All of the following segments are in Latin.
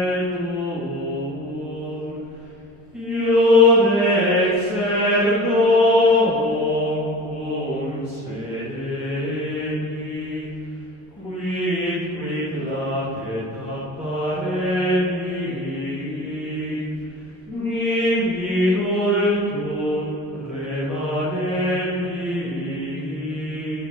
Amen.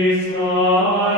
Christus.